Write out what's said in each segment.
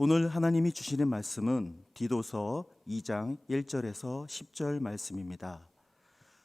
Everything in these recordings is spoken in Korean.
오늘 하나님이 주시는 말씀은 디도서 2장 1절에서 10절 말씀입니다.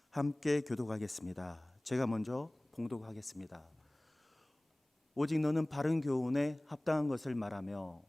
함께 교독하겠습니다. 제가 먼저 봉독하겠습니다. 오직 너는 바른 교훈에 합당한 것을 말하며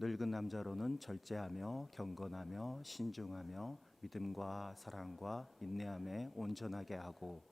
늙은 남자로는 절제하며 경건하며 신중하며 믿음과 사랑과 인내함에 온전하게 하고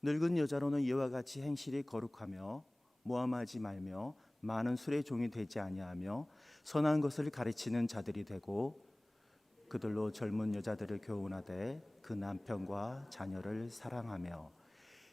늙은 여자로는 이와 같이 행실이 거룩하며 모함하지 말며 많은 술의 종이 되지 아니하며 선한 것을 가르치는 자들이 되고 그들로 젊은 여자들을 교훈하되 그 남편과 자녀를 사랑하며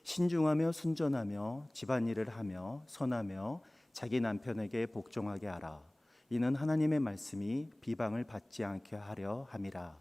신중하며 순전하며 집안일을 하며 선하며 자기 남편에게 복종하게 하라. 이는 하나님의 말씀이 비방을 받지 않게 하려 함이라.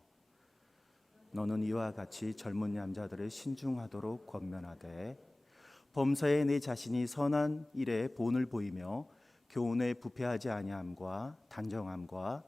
너는 이와 같이 젊은 남자들을 신중하도록 권면하되 범사에 내 자신이 선한 일에 본을 보이며 교훈에 부패하지 아니함과 단정함과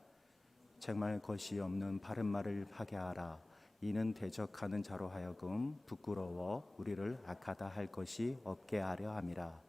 정말 것이 없는 바른 말을 하게 하라. 이는 대적하는 자로 하여금 부끄러워 우리를 악하다 할 것이 없게 하려 함이라.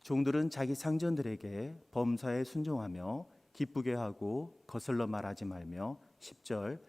종들은 자기 상전들에게 범사에 순종하며 기쁘게 하고 거슬러 말하지 말며 10절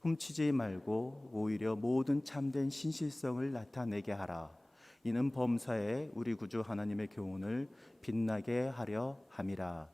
훔치지 말고 오히려 모든 참된 신실성을 나타내게 하라. 이는 범사에 우리 구주 하나님의 교훈을 빛나게 하려 함이라.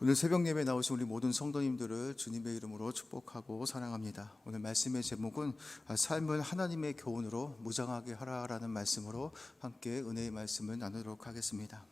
오늘 새벽 예배 나오신 우리 모든 성도님들을 주님의 이름으로 축복하고 사랑합니다. 오늘 말씀의 제목은 삶을 하나님의 교훈으로 무장하게 하라라는 말씀으로 함께 은혜의 말씀을 나누도록 하겠습니다.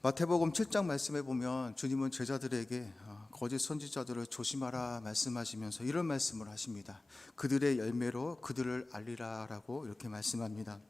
마태복음 7장 말씀에 보면 주님은 제자들에게 어, 거짓 선지자들을 조심하라 말씀하시면서 이런 말씀을 하십니다. 그들의 열매로 그들을 알리라라고 이렇게 말씀합니다.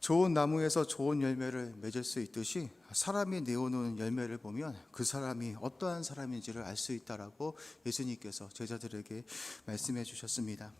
좋은 나무에서 좋은 열매를 맺을 수 있듯이 사람이 내오는 열매를 보면 그 사람이 어떠한 사람인지를 알 수 있다라고 예수님께서 제자들에게 말씀해 주셨습니다.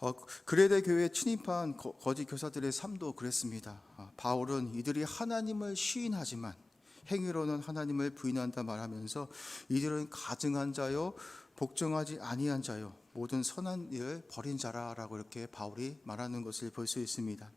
어, 그레데 교회에 침입한 거, 거짓 교사들의 삶도 그랬습니다. 어, 바울은 이들이 하나님을 시인하지만 행위로는 하나님을 부인한다 말하면서 이들은 가증한 자요 복종하지 아니한 자요 모든 선한 일을 버린 자라라고 이렇게 바울이 말하는 것을 볼 수 있습니다.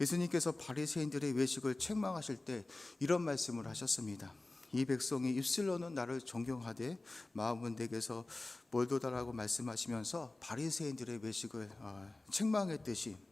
예수님께서 바리새인들의 외식을 책망하실 때 이런 말씀을 하셨습니다. 이 백성이 입술로는 나를 존경하되 마음은 내게서 멀도다라고 말씀하시면서 바리새인들의 외식을 어, 책망했듯이 어,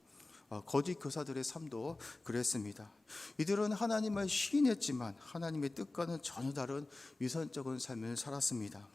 거짓 교사들의 삶도 그랬습니다. 이들은 하나님을 시인했지만 하나님의 뜻과는 전혀 다른 위선적인 삶을 살았습니다.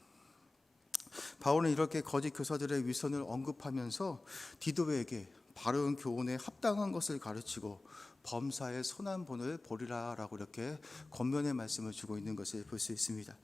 바울은 이렇게 거짓 교사들의 위선을 언급하면서 디도에게 바른 교훈에 합당한 것을 가르치고 범사의 선한 본을 보리라라고 이렇게 권면의 말씀을 주고 있는 것을 볼 수 있습니다.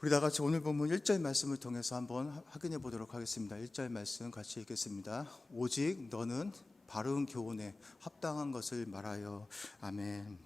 우리 다 같이 오늘 본문 1절 말씀을 통해서 한번 확인해 보도록 하겠습니다. 1절 말씀 같이 읽겠습니다. 오직 너는 바른 교훈에 합당한 것을 말하여 아멘.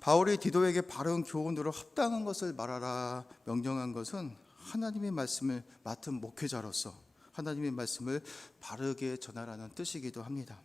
바울이 디도에게 바른 교훈으로 합당한 것을 말하라 명령한 것은 하나님의 말씀을 맡은 목회자로서 하나님의 말씀을 바르게 전하라는 뜻이기도 합니다.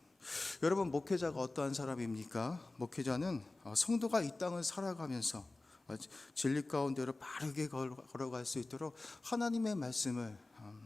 여러분 목회자가 어떠한 사람입니까? 목회자는 어, 성도가 이 땅을 살아가면서 어, 진리 가운데로 바르게 걸어갈 수 있도록 하나님의 말씀을 음,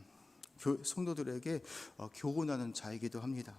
성도들에게 어, 교훈하는 자이기도 합니다.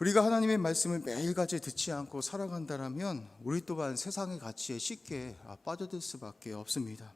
우리가 하나님의 말씀을 매일같이 듣지 않고 살아간다면 우리 또한 세상의 가치에 쉽게 아, 빠져들 수밖에 없습니다.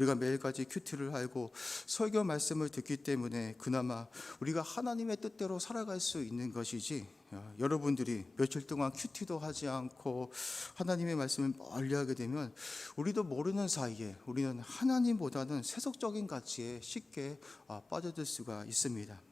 우리가 매일까지 큐티를 알고 설교 말씀을 듣기 때문에 그나마 우리가 하나님의 뜻대로 살아갈 수 있는 것이지 어, 여러분들이 며칠 동안 큐티도 하지 않고 하나님의 말씀을 멀리하게 되면 우리도 모르는 사이에 우리는 하나님보다는 세속적인 가치에 쉽게 어, 빠져들 수가 있습니다.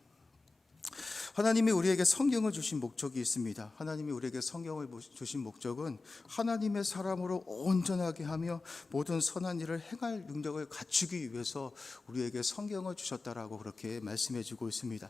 하나님이 우리에게 성경을 주신 목적이 있습니다. 하나님이 우리에게 성경을 주신 목적은 하나님의 사람으로 온전하게 하며 모든 선한 일을 행할 능력을 갖추기 위해서 우리에게 성경을 주셨다라고 그렇게 말씀해 주고 있습니다.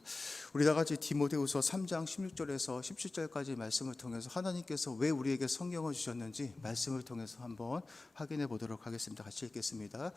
우리 다 같이 디모데후서 3장 16절에서 17절까지 말씀을 통해서 하나님께서 왜 우리에게 성경을 주셨는지 말씀을 통해서 한번 확인해 보도록 하겠습니다. 같이 읽겠습니다.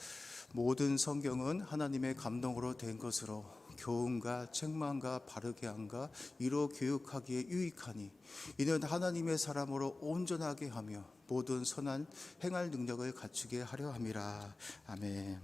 모든 성경은 하나님의 감동으로 된 것으로 교훈과 책망과 바르게 함과 이로 교육하기에 유익하니 이는 하나님의 사람으로 온전하게 하며 모든 선한 행할 능력을 갖추게 하려 함이라 아멘.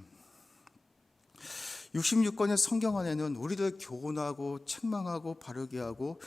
66권의 성경 안에는 우리들 교훈하고 책망하고 바르게 하고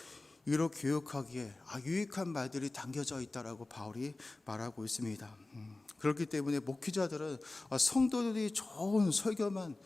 이로 교육하기에 아, 유익한 말들이 담겨져 있다라고 바울이 말하고 있습니다. 음, 그렇기 때문에 목회자들은 아, 성도들이 좋은 설교만 어,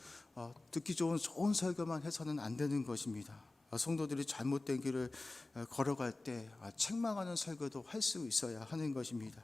듣기 좋은 좋은 설교만 해서는 안 되는 것입니다. 아, 성도들이 잘못된 길을 어, 걸어갈 때 아, 책망하는 설교도 할 수 있어야 하는 것입니다.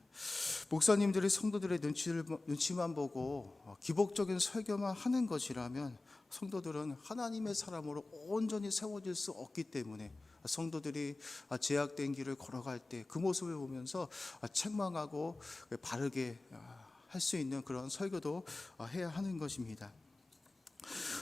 목사님들이 성도들의 눈치를 눈치만 보고 어, 기복적인 설교만 하는 것이라면 성도들은 하나님의 사람으로 온전히 세워질 수 없기 때문에 성도들이 아, 제약된 길을 걸어갈 때 그 모습을 보면서 아, 책망하고 바르게 할 수 있는 그런 설교도 아, 해야 하는 것입니다.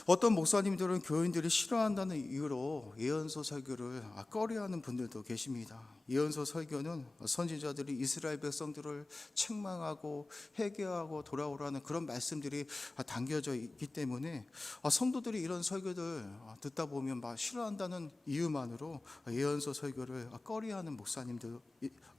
어떤 목사님들은 교인들이 싫어한다는 이유로 예언서 설교를 아, 꺼려하는 분들도 계십니다. 예언서 설교는 선지자들이 이스라엘 백성들을 책망하고 회개하고 돌아오라는 그런 말씀들이 아, 담겨져 있기 때문에 아, 성도들이 이런 설교들 아, 듣다 보면 막 싫어한다는 이유만으로 예언서 설교를 꺼려하는 목사님들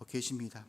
계십니다.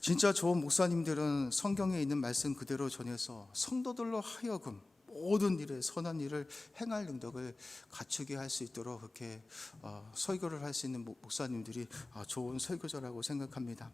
진짜 좋은 목사님들은 성경에 있는 말씀 그대로 전해서 성도들로 하여금 모든 일에 선한 일을 행할 능력을 갖추게 할 수 있도록 그렇게 어, 설교를 할 수 있는 목- 목사님들이 아, 좋은 설교자라고 생각합니다.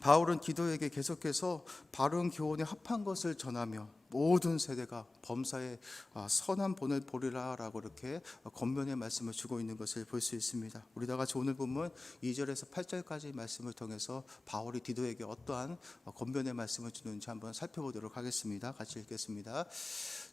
바울은 기도에게 계속해서 바른 교훈에 합한 것을 전하며 모든 세대가 범사에 아, 선한 본을 보리라라고 이렇게 권면의 말씀을 주고 있는 것을 볼 수 있습니다. 우리 다 같이 오늘 본문 2절에서 8절까지 말씀을 통해서 바울이 디도에게 어떠한 권면의 말씀을 주는지 한번 살펴보도록 하겠습니다. 같이 읽겠습니다.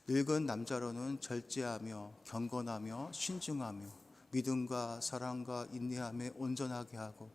늙은 남자로는 절제하며 경건하며 신중하며 믿음과 사랑과 인내함에 온전하게 하고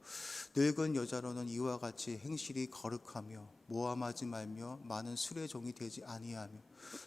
늙은 여자로는 이와 같이 행실이 거룩하며 모함하지 말며 많은 술의 종이 되지 아니하며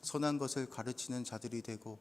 선한 것을 가르치는 자들이 되고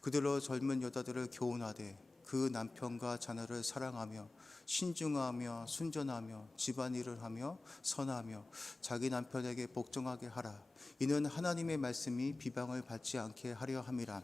그들로 젊은 여자들을 교훈하되 그 남편과 자녀를 사랑하며 신중하며 순전하며 집안일을 하며 선하며 자기 남편에게 복종하게 하라. 이는 하나님의 말씀이 비방을 받지 않게 하려 함이라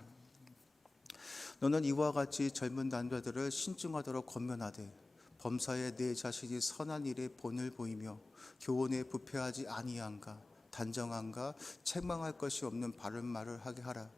너는 이와 같이 젊은 남자들을 신중하도록 권면하되 범사에 내 자신이 선한 일에 본을 보이며 교훈에 부패하지 아니한가 단정한가 책망할 것이 없는 바른 말을 하게 하라.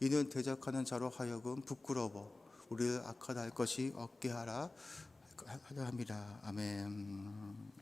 이는 대적하는 자로 하여금 부끄러워 우리를 악하다 할 것이 없게 하라 하려 함이라 아멘.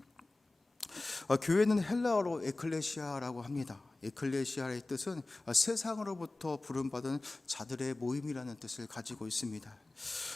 어, 교회는 헬라어로 에클레시아라고 합니다. 에클레시아의 뜻은 어, 세상으로부터 부름받은 자들의 모임이라는 뜻을 가지고 있습니다.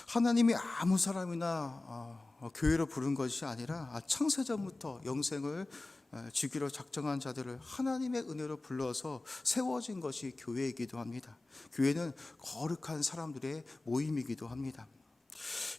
하나님이 아무 사람이나 어, 어, 교회로 부른 것이 아니라 아, 창세전부터 영생을 어, 주기로 작정한 자들을 하나님의 은혜로 불러서 세워진 것이 교회이기도 합니다. 교회는 거룩한 사람들의 모임이기도 합니다.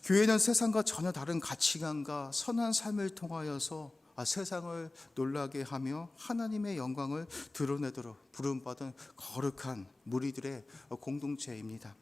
교회는 세상과 전혀 다른 가치관과 선한 삶을 통하여서 아, 세상을 놀라게 하며 하나님의 영광을 드러내도록 부름받은 거룩한 무리들의 공동체입니다.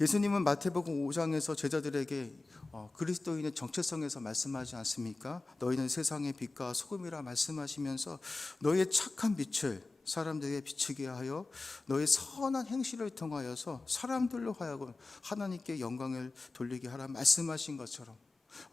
예수님은 마태복음 5장에서 제자들에게 어, 그리스도인의 정체성에서 말씀하지 않습니까? 너희는 세상의 빛과 소금이라 말씀하시면서 너희의 착한 빛을 사람들에게 비추게 하여 너희 선한 행실을 통하여서 사람들로 하여금 하나님께 영광을 돌리게 하라 말씀하신 것처럼 어,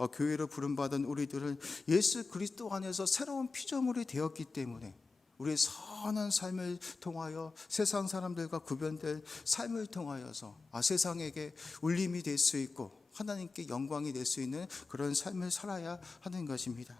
교회로 부름받은 우리들은 예수 그리스도 안에서 새로운 피조물이 되었기 때문에 우리의 선한 삶을 통하여 세상 사람들과 구별될 삶을 통하여서 아, 세상에게 울림이 될 수 있고 하나님께 영광이 될 수 있는 그런 삶을 살아야 하는 것입니다.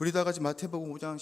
우리 다 같이 마태복음 5장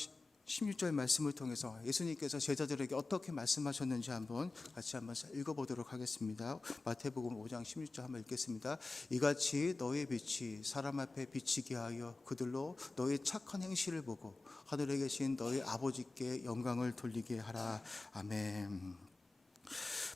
16절 말씀을 통해서 예수님께서 제자들에게 어떻게 말씀하셨는지 한번 같이 한번 읽어보도록 하겠습니다. 마태복음 5장 16절 한번 읽겠습니다. 이같이 너의 빛이 사람 앞에 비치게 하여 그들로 너의 착한 행실을 보고 하늘에 계신 너의 아버지께 영광을 돌리게 하라. 아멘.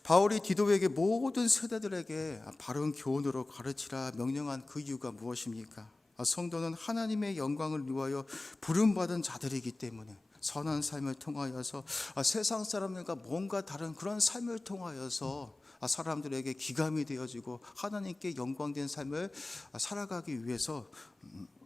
바울이 디도에게 모든 세대들에게 바른 교훈으로 가르치라 명령한 그 이유가 무엇입니까? 아, 성도는 하나님의 영광을 위하여 부름받은 자들이기 때문에 선한 삶을 통하여서 아, 세상 사람들과 뭔가 다른 그런 삶을 통하여서 아, 사람들에게 기감이 되어지고 하나님께 영광된 삶을 살아가기 위해서 어,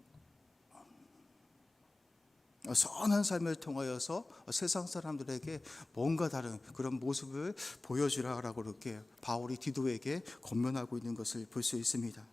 선한 삶을 통하여서 세상 사람들에게 뭔가 다른 그런 모습을 보여주라라고 이렇게 바울이 디도에게 권면하고 있는 것을 볼 수 있습니다.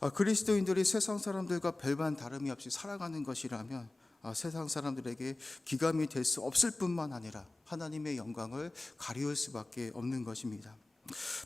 아, 그리스도인들이 세상 사람들과 별반 다름이 없이 살아가는 것이라면 아, 세상 사람들에게 기감이 될 수 없을 뿐만 아니라 하나님의 영광을 가리울 수밖에 없는 것입니다.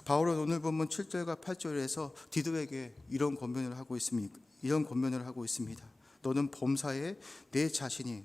바울은 오늘 본문 7절과 8절에서 디도에게 이런 권면을 하고 있습니다. 이런 권면을 하고 있습니다. 너는 범사에 내 자신이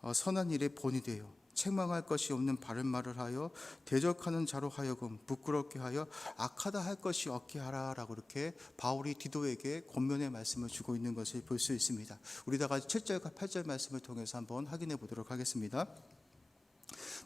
어, 선한 일에 본이 되어 책망할 것이 없는 바른 말을 하여 대적하는 자로 하여금 부끄럽게 하여 악하다 할 것이 없게 하라라고 이렇게 바울이 디도에게 권면의 말씀을 주고 있는 것을 볼 수 있습니다. 우리 다 같이 7절과 8절 말씀을 통해서 한번 확인해 보도록 하겠습니다.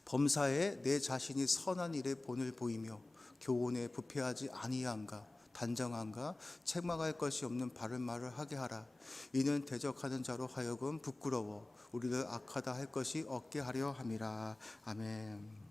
범사에 내 자신이 선한 일에 본을 보이며 교훈에 부패하지 아니함과 단정함과 책망할 것이 없는 바른 말을 하게 하라. 이는 대적하는 자로 하여금 부끄러워 우리를 악하다 할 것이 없게 하려 함이라. 아멘.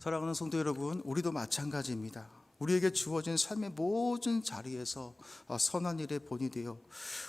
사랑하는 성도 여러분, 우리도 마찬가지입니다. 우리에게 주어진 삶의 모든 자리에서 아, 선한 일에 본이 되어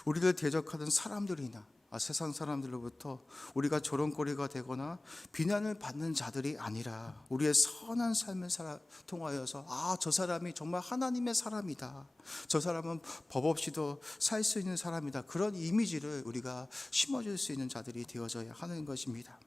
우리를 대적하는 사람들이나 아, 세상 사람들로부터 우리가 조롱거리가 되거나 비난을 받는 자들이 아니라 우리의 선한 삶을 살아, 통하여서 아 저 사람이 정말 하나님의 사람이다. 저 사람은 법 없이도 살 수 있는 사람이다. 그런 이미지를 우리가 심어줄 수 있는 자들이 되어져야 하는 것입니다.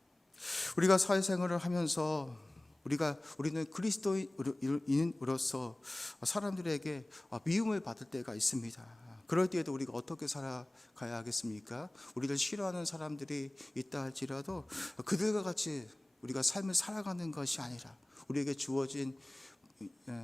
우리가 사회생활을 하면서 우리가 우리는 그리스도인으로서 사람들에게 미움을 받을 때가 있습니다. 그럴 때에도 우리가 어떻게 살아가야 하겠습니까? 우리를 싫어하는 사람들이 있다 할지라도 그들과 같이 우리가 삶을 살아가는 것이 아니라 우리에게 주어진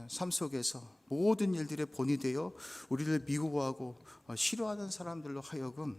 삶 속에서 모든 일들의 본이 되어 우리를 미워하고 싫어하는 사람들로 하여금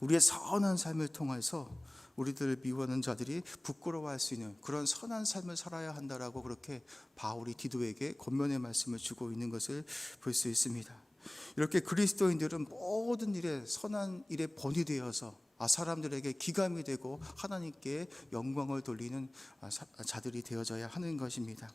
우리의 선한 삶을 통해서 우리들을 미워하는 자들이 부끄러워할 수 있는 그런 선한 삶을 살아야 한다라고 그렇게 바울이 디도에게 권면의 말씀을 주고 있는 것을 볼 수 있습니다. 이렇게 그리스도인들은 모든 일에 선한 일에 본이 되어서 아, 사람들에게 기감이 되고 하나님께 영광을 돌리는 아, 사- 자들이 되어져야 하는 것입니다.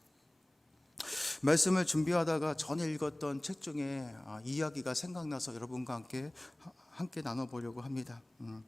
말씀을 준비하다가 전에 읽었던 책 중에 아, 이야기가 생각나서 여러분과 함께 하- 함께 나눠보려고 합니다. 음,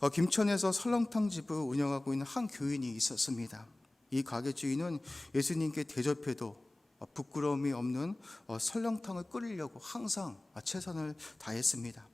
어, 김천에서 설렁탕 집을 운영하고 있는 한 교인이 있었습니다. 이 가게 주인은 예수님께 대접해도 어, 부끄러움이 없는 어, 설렁탕을 끓이려고 항상 아, 최선을 다했습니다.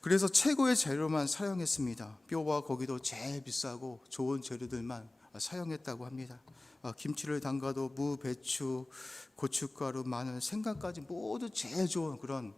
그래서 최고의 재료만 사용했습니다. 뼈와 고기도 제일 비싸고 좋은 재료들만 아, 사용했다고 합니다. 아, 김치를 담가도 무, 배추, 고춧가루, 마늘, 생강까지 모두 제일 좋은 그런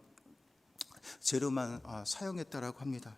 재료만 아, 사용했다라고 합니다.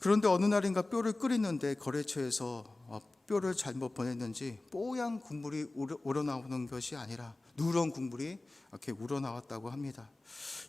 그런데 어느 날인가 뼈를 끓이는데 거래처에서 어, 뼈를 잘못 보냈는지 뽀얀 국물이 우러- 우러나오는 것이 아니라 누런 국물이 이렇게 우러나왔다고 합니다.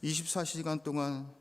24시간 동안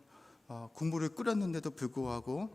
어, 국물을 끓였는데도 불구하고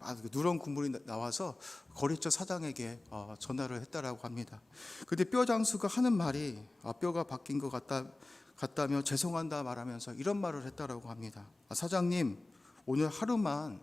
아, 그 누런 국물이 나- 나와서 거래처 사장에게 어, 전화를 했다라고 합니다. 근데 뼈 장수가 하는 말이 아, 뼈가 바뀐 것 같다 같다며 죄송한다 말하면서 이런 말을 했다라고 합니다. 아, 사장님 오늘 하루만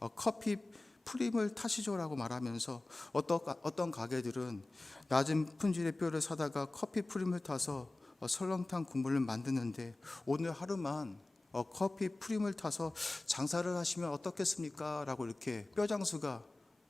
어, 커피 프림을 타시죠라고 말하면서 어떤 가- 어떤 가게들은 낮은 품질의 뼈를 사다가 커피 프림을 타서 어, 설렁탕 국물을 만드는데 오늘 하루만 어, 커피 프림을 타서 장사를 하시면 어떻겠습니까? 라고 이렇게 뼈 장수가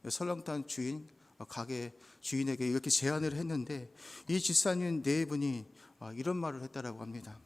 설렁탕 주인 어, 가게 주인에게 이렇게 제안을 했는데 이 집사님 네 분이 어, 이런 말을 했다라고 합니다.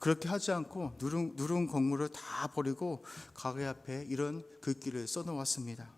음, 그렇게 하지 않고 누른, 누른 곡물을 다 버리고 가게 앞에 이런 글귀를 써놓았습니다.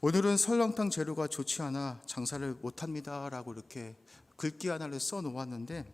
오늘은 설렁탕 재료가 좋지 않아 장사를 못합니다 라고 이렇게 글귀 하나를 써놓았는데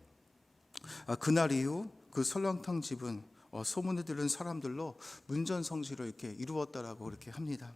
아, 그날 이후 그 설렁탕 집은 어, 소문을 들은 사람들로 문전성시를 이렇게 이루었다라고 그렇게 합니다.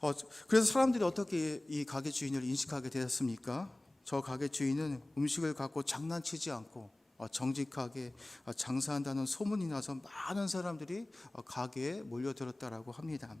어, 그래서 사람들이 어떻게 이 가게 주인을 인식하게 되었습니까? 저 가게 주인은 음식을 갖고 장난치지 않고 어, 정직하게 어, 장사한다는 소문이 나서 많은 사람들이 어, 가게에 몰려들었다라고 합니다.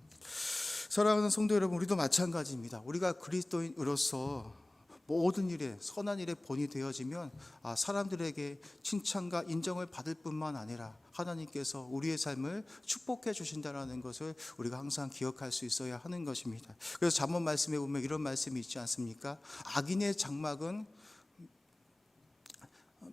사랑하는 성도 여러분, 우리도 마찬가지입니다. 우리가 그리스도인으로서 모든 일에 선한 일에 본이 되어지면 아, 사람들에게 칭찬과 인정을 받을 뿐만 아니라 하나님께서 우리의 삶을 축복해 주신다라는 것을 우리가 항상 기억할 수 있어야 하는 것입니다. 그래서 잠언 말씀에 보면 이런 말씀이 있지 않습니까? 악인의 장막은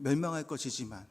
멸망할 것이지만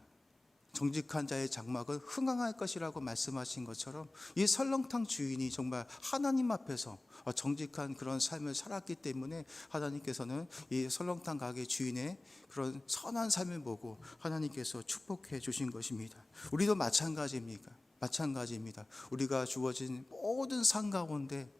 정직한 자의 장막은 흥황할 것이라고 말씀하신 것처럼 이 설렁탕 주인이 정말 하나님 앞에서 정직한 그런 삶을 살았기 때문에 하나님께서는 이 설렁탕 가게 주인의 그런 선한 삶을 보고 하나님께서 축복해 주신 것입니다. 우리도 마찬가지입니까? 마찬가지입니다. 우리가 주어진 모든 상 가운데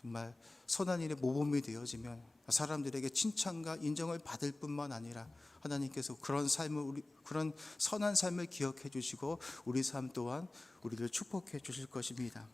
정말 선한 일에 모범이 되어지면 사람들에게 칭찬과 인정을 받을 뿐만 아니라 하나님께서 그런 삶을 우리 그런 선한 삶을 기억해 주시고 우리 삶 또한 우리를 축복해 주실 것입니다.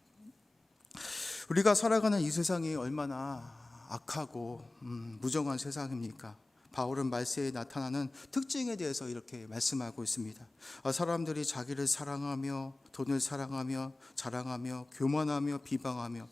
우리가 살아가는 이 세상이 얼마나 악하고 음, 무정한 세상입니까? 바울은 말세에 나타나는 특징에 대해서 이렇게 말씀하고 있습니다. 아, 사람들이 자기를 사랑하며 돈을 사랑하며 자랑하며 교만하며 비방하며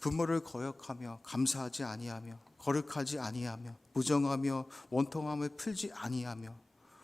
부모를 거역하며 감사하지 아니하며 거룩하지 아니하며 무정하며 원통함을 풀지 아니하며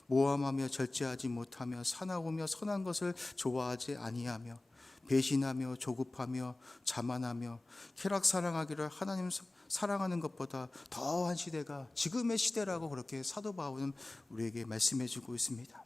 모함하며 절제하지 못하며 사나우며 선한 것을 좋아하지 아니하며 배신하며 조급하며 자만하며 쾌락 사랑하기를 하나님 사랑하는 것보다 더한 시대가 지금의 시대라고 그렇게 사도 바울은 우리에게 말씀해 주고 있습니다.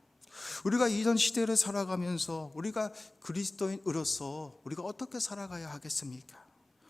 우리가 이런 시대를 살아가면서 우리가 그리스도인으로서 우리가 어떻게 살아가야 하겠습니까?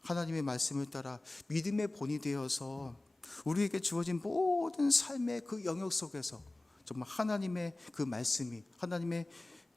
하나님의 말씀을 따라 믿음의 본이 되어서 우리에게 주어진 모든 삶의 그 영역 속에서 정말 하나님의 그 말씀이 하나님의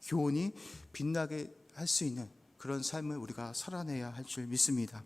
교훈이 빛나게 할 수 있는 그런 삶을 우리가 살아내야 할 줄 믿습니다.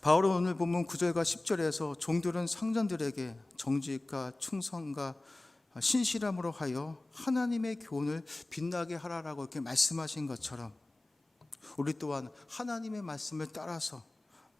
바울은 오늘 본문 9절과 10절에서 종들은 상전들에게 정직과 충성과 신실함으로 하여 하나님의 교훈을 빛나게 하라라고 이렇게 말씀하신 것처럼 우리 또한 하나님의 말씀을 따라서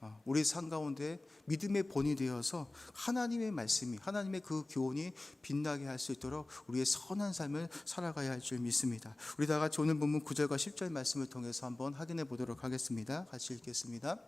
어, 우리 삶 가운데 믿음의 본이 되어서 하나님의 말씀이 하나님의 그 교훈이 빛나게 할 수 있도록 우리의 선한 삶을 살아가야 할 줄 믿습니다. 우리 다 같이 오늘 본문 9절과 10절 말씀을 통해서 한번 확인해 보도록 하겠습니다. 같이 읽겠습니다.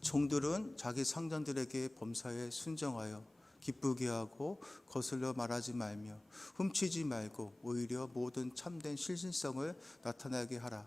종들은 자기 상전들에게 범사에 순정하여 기쁘게 하고 거슬러 말하지 말며 훔치지 말고 오히려 모든 참된 실신성을 나타나게 하라.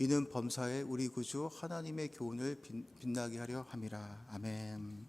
이는 범사에 우리 구주 하나님의 교훈을 빛- 빛나게 하려 함이라. 아멘.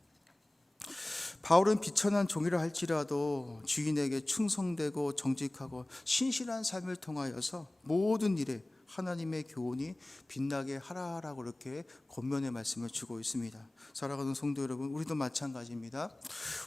바울은 비천한 종이라 할지라도 주인에게 충성되고 정직하고 신실한 삶을 통하여서 모든 일에 하나님의 교훈이 빛나게 하라라고 이렇게 권면의 말씀을 주고 있습니다. 사랑하는 성도 여러분, 우리도 마찬가지입니다.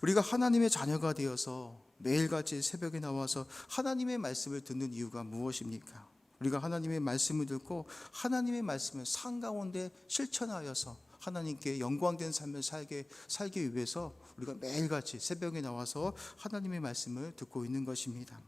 우리가 하나님의 자녀가 되어서 매일같이 새벽에 나와서 하나님의 말씀을 듣는 이유가 무엇입니까? 우리가 하나님의 말씀을 듣고 하나님의 말씀을 삶 가운데 실천하여서 하나님께 영광된 삶을 살게 살기 위해서 우리가 매일같이 새벽에 나와서 하나님의 말씀을 듣고 있는 것입니다.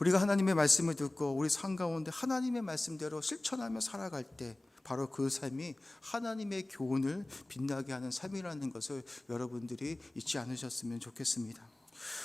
우리가 하나님의 말씀을 듣고 우리 삶 가운데 하나님의 말씀대로 실천하며 살아갈 때 바로 그 삶이 하나님의 교훈을 빛나게 하는 삶이라는 것을 여러분들이 잊지 않으셨으면 좋겠습니다.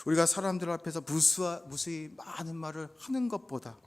우리가 사람들 앞에서 무수히 많은 말을 하는 것보다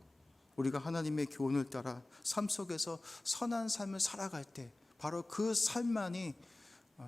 우리가 하나님의 교훈을 따라 삶 속에서 선한 삶을 살아갈 때 바로 그 삶만이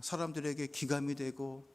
사람들에게 기감이 되고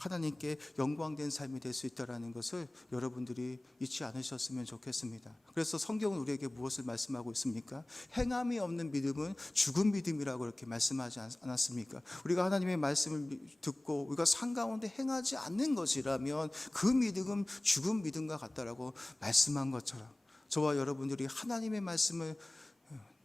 하나님께 영광된 삶이 될 수 있다라는 것을 여러분들이 잊지 않으셨으면 좋겠습니다. 그래서 성경은 우리에게 무엇을 말씀하고 있습니까? 행함이 없는 믿음은 죽은 믿음이라고 이렇게 말씀하지 않- 않았습니까? 우리가 하나님의 말씀을 듣고 우리가 산 가운데 행하지 않는 것이라면 그 믿음은 죽은 믿음과 같다라고 말씀한 것처럼 저와 여러분들이 하나님의 말씀을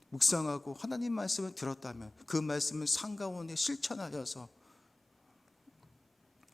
묵상하고 하나님 말씀을 들었다면 그 말씀을 산 가운데 실천하여서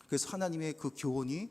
그래서 하나님의 그 교훈이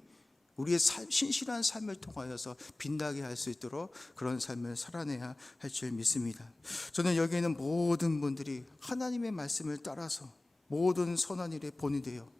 우리의 삶, 신실한 삶을 통하여서 빛나게 할 수 있도록 그런 삶을 살아내야 할 줄 믿습니다. 저는 여기 있는 모든 분들이 하나님의 말씀을 따라서 모든 선한 일에 본이 되어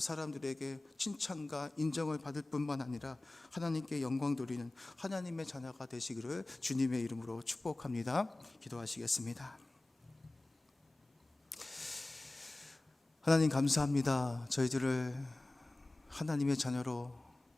사람들에게 칭찬과 인정을 받을 뿐만 아니라 하나님께 영광 돌리는 하나님의 자녀가 되시기를 주님의 이름으로 축복합니다. 기도하시겠습니다. 하나님 감사합니다. 저희들을 하나님의 자녀로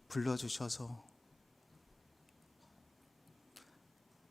불러주셔서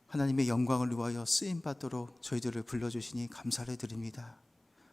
하나님의 영광을 위하여 쓰임 받도록 저희들을 불러주시니 감사를 드립니다.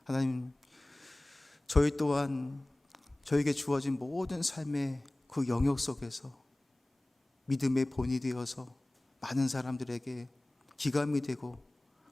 하나님, 저희 또한 저에게 주어진 모든 삶의 그 영역 속에서 믿음의 본이 되어서 많은 사람들에게 기감이 되고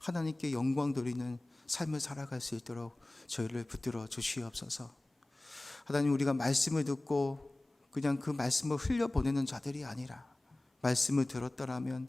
하나님께 영광 돌리는 삶을 살아갈 수 있도록 저희를 붙들어 주시옵소서. 하나님 우리가 말씀을 듣고 그냥 그 말씀을 흘려보내는 자들이 아니라 말씀을 들었다라면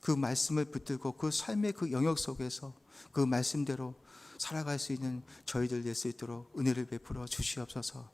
그 말씀을 붙들고 그 삶의 그 영역 속에서 그 말씀대로 살아갈 수 있는 저희들 될 수 있도록 은혜를 베풀어 주시옵소서.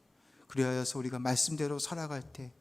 그리하여서 우리가 말씀대로 살아갈 때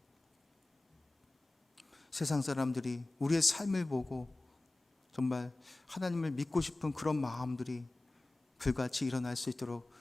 세상 사람들이 우리의 삶을 보고 정말 하나님을 믿고 싶은 그런 마음들이 불같이 일어날 수 있도록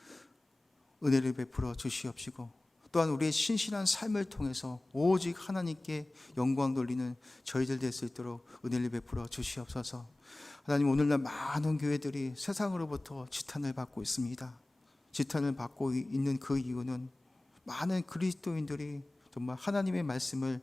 은혜를 베풀어 주시옵시고 또한 우리의 신실한 삶을 통해서 오직 하나님께 영광 돌리는 저희들 될 수 있도록 은혜를 베풀어 주시옵소서. 하나님 오늘날 많은 교회들이 세상으로부터 지탄을 받고 있습니다. 지탄을 받고 이- 있는 그 이유는 많은 그리스도인들이 정말 하나님의 말씀을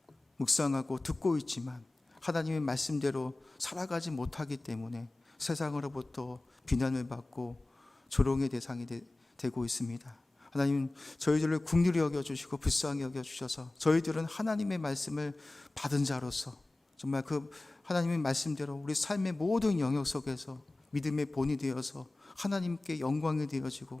묵상하고 듣고 있지만 하나님의 말씀대로 살아가지 못하기 때문에 세상으로부터 비난을 받고 조롱의 대상이 되, 되고 있습니다. 하나님 저희들을 국률이 여겨 주시고 불쌍히 여겨 주셔서 저희들은 하나님의 말씀을 받은 자로서 정말 그 하나님의 말씀대로 우리 삶의 모든 영역 속에서 믿음의 본이 되어서 하나님께 영광이 되어지고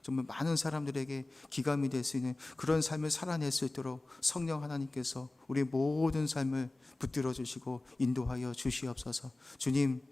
정말 많은 사람들에게 기감이 될 수 있는 그런 삶을 살아낼 수 있도록 성령 하나님께서 우리 모든 삶을 붙들어 주시고 인도하여 주시옵소서. 주님,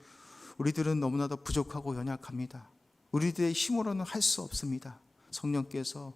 우리들은 너무나도 부족하고 연약합니다. 우리들의 힘으로는 할 수 없습니다. 성령께서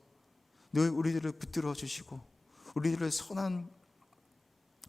늘 우리들을 붙들어 주시고 우리들을 선한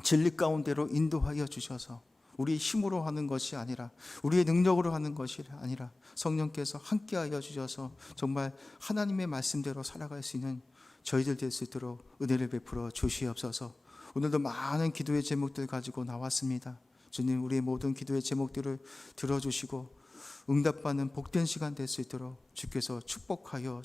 진리 가운데로 인도하여 주셔서 우리의 힘으로 하는 것이 아니라 우리의 능력으로 하는 것이 아니라 성령께서 함께하여 주셔서 정말 하나님의 말씀대로 살아갈 수 있는 저희들 될 수 있도록 은혜를 베풀어 주시옵소서. 오늘도 많은 기도의 제목들 가지고 나왔습니다. 주님 우리의 모든 기도의 제목들을 들어주시고 응답받는 복된 시간 될 수 있도록 주께서 축복하여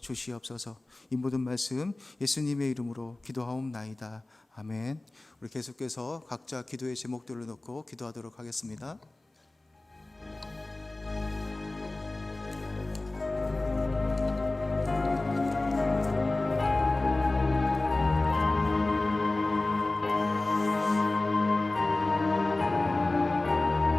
주시옵소서. 이 모든 말씀 예수님의 이름으로 기도하옵나이다. 아멘. 우리 계속해서 각자 기도의 제목들을 놓고 기도하도록 하겠습니다.